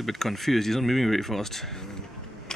a bit confused. He's not moving very fast. Mm.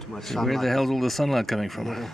Too much So where the hell's all the sunlight coming from?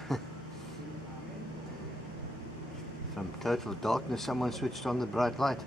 From total darkness, someone switched on the bright light.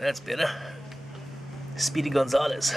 That's better. Speedy Gonzales. Is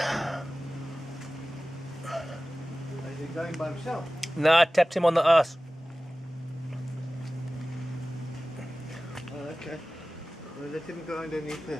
he going by himself? No, I tapped him on the ass. Oh, okay. Well, let him go underneath the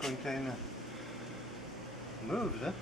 container. Moves, huh?